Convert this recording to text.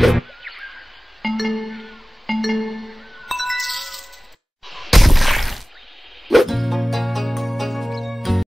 you